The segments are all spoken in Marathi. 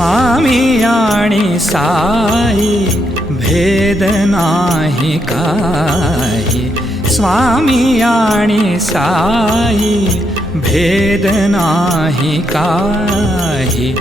स्वामी आणि साई भेद नाही काही. स्वामी आणि साई भेद नाही काही.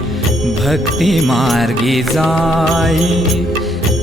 भक्ती मार्गी जाई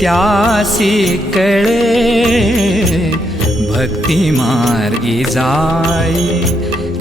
त्यासी कळे. भक्ती मार्गी जाई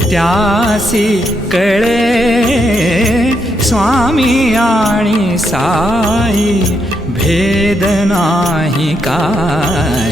त्यासी कळे. साई भेद नाही काही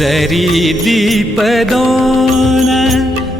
जी दीपदोन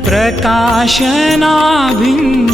प्रकाशना भिन्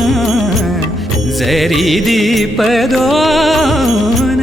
ज दीपदो न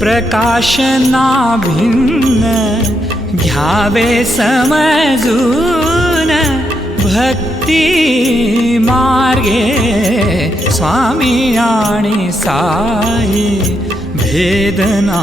प्रकाशना भिन्नं ह्याबे समजु न भक्तिमार्गे स्वामि सा भेदना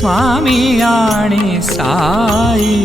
स्वामी आणि साई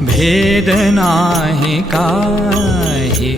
भेद नाही काही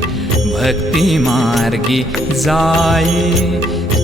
भक्ती मार्गी जाई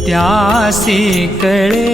त्यासी कळे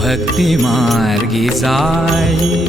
भक्ती मार्गी जाई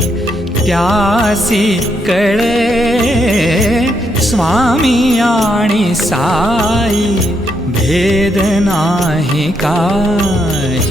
त्यासी कळे स्वामी आणि साई भेद नाही काही.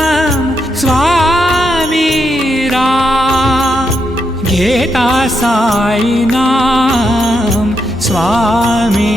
घेता साई नाम स्वामी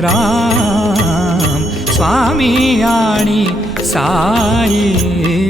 राम स्वामी आणि साई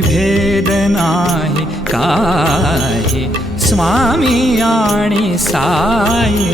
भेद नाही काही. स्वामी आणि साई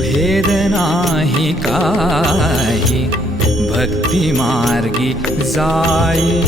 भेद नाही काही. भक्ती मार्गी जाई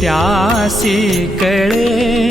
त्यासी कळे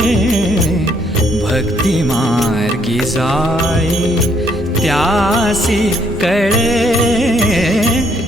भक्ती मार्गी जाई त्यासी कळे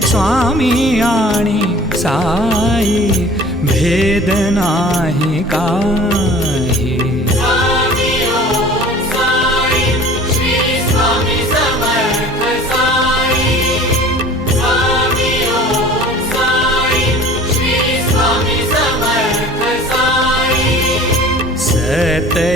स्वामी आणि साई भेद नाही का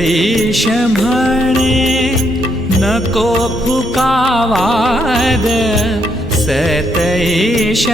ईषभणे न को फुकावाद सीष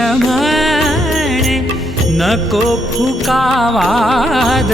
न को फुकावाद।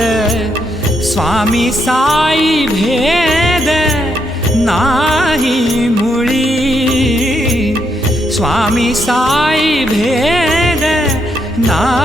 स्वामी साई भेद नहि मुळी। स्वामी साई भेद ना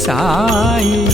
साई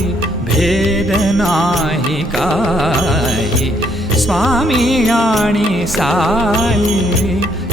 भेद नाही काही। स्वामी आणि साई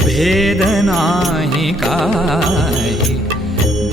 भेद नाही काही।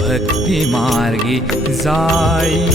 भक्ती मार्गी जाई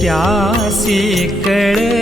त्यासी कळे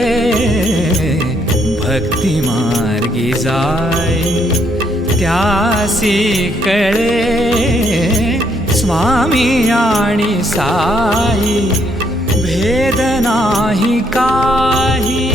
भक्ती मार्गी जाई त्यासी कळे स्वामी आणि साई भेद नाही काही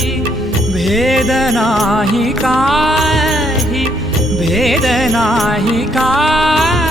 भेद नाही काही भेद नाही काही.